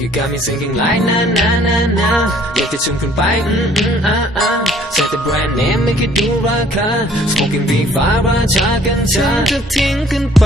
You got me singing like na na na na อยากจะชวนคุณไปอืมอืมอ่าอ่าใส่แต่แบรนด์เนมไม่คิดดูราคา Smoking beef ฟ้าราชากัญชาจะทิ้งกันไป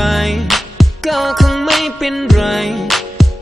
ก็คงไม่เป็นไร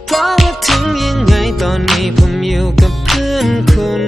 เพราะว่าถึงยังไงตอนนี้ผมอยู่กับเพื่อนคุณ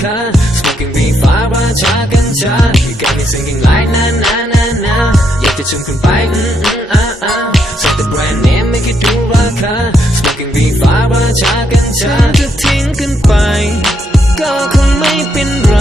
ดูราคา Smoking beef ฟ้าราชากัญชา You got me singing like na na na na อยากจะชวนคุณไปอืมอืมอ่าอ่าใส่แต่แบรนด์เนมไม่คิดดูราคา Smoking beef ฟ้าราชากัญชาจะทิ้งกันไป ก็คงไม่เป็นไร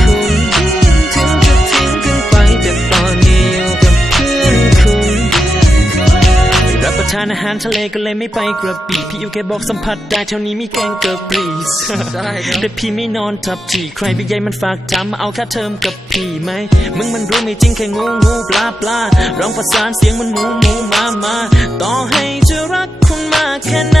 านอาหารทะเลก็เลยไม่ไปกระบี่พี่อยู่แค่บอกสัมผัสได้แถวนี้มีแกงเกอร์บรีสได้ครับแต่พี่ไม่นอนทับจีใครพี่ใหญ่มันฝากถามมาเอาค่าเทอมกับพี่ไหมมึงมันรู้ไม่จริงแค่งูงูปลาปลาร้องประสานเสียงมันหมูหมูมามาต่อให้จะรักคุณมากแค่ไหน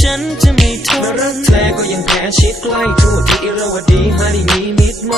ฉันจะไม่ทมานรักแท้ก็ยังแพ้ชิดใกล้ทั่วที่อิรวดีหาได้มีมิตรไหม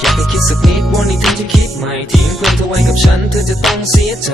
อยากให้คิดสักนิดวันนี้เธอจะคิดใหม่ทิ้งเพื่อนเธอไว้กับฉันเธอจะต้องเสียใจ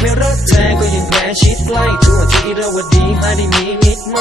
ไม่รักแท้ก็ยังแพ้ชิดใกล้ทั่วที่อิรวดีหาได้มีมิตรไหม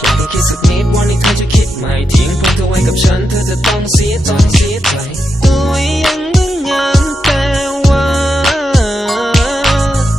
อยากให้คิดสักนิดวันนี้เธอจะคิดใหม่ทิ้งเพื่อเธอไว้กับฉันเธอจะต้องเสียต้องเสียใจตัวยังงดงามแต่ว่า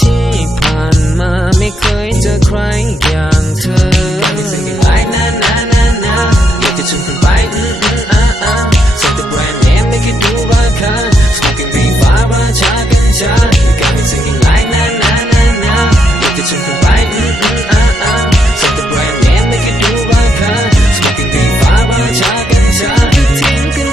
ที่ผ่านมาไม่เคยเจอใครอย่างเธอไม่สิ่งที่หลายนานานานาอยากจะชวนคุณไปอืมอืมอ่า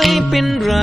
ไม่เป็นไร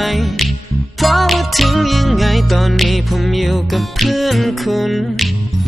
เพราะว่าถึงยังไงตอนนี้ผมอยู่กับเพื่อนคุณ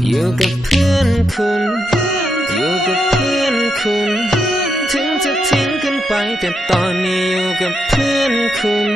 อยู่กับเพื่อนคุณ อยู่กับเพื่อนคุณ ถึงจะทิ้งกันไปแต่ตอนนี้อยู่กับเพื่อนคุณ